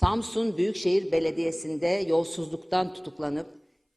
Samsun Büyükşehir Belediyesi'nde yolsuzluktan tutuklanıp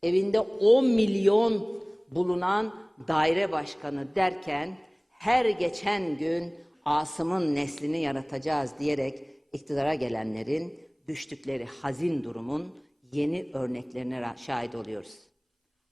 evinde 10 milyon bulunan daire başkanı derken her geçen gün Asım'ın neslini yaratacağız diyerek iktidara gelenlerin düştükleri hazin durumun yeni örneklerine şahit oluyoruz.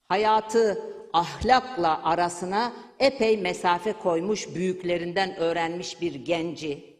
Hayatı ahlakla arasına epey mesafe koymuş büyüklerinden öğrenmiş bir genci,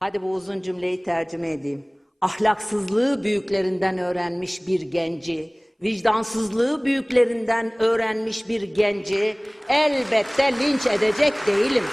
Hadi bu uzun cümleyi tercüme edeyim. Ahlaksızlığı büyüklerinden öğrenmiş bir genci, vicdansızlığı büyüklerinden öğrenmiş bir genci elbette linç edecek değilim.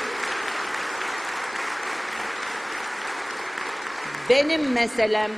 Benim meselem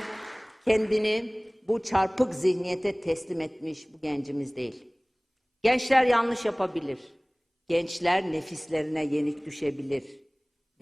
kendini bu çarpık zihniyete teslim etmiş bu gencimiz değil. Gençler yanlış yapabilir. Gençler nefislerine yenik düşebilir.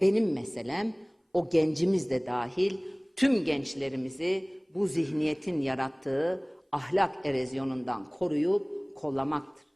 Benim meselem o gencimiz de dahil tüm gençlerimizi bu zihniyetin yarattığı ahlak erozyonundan koruyup kollamaktır.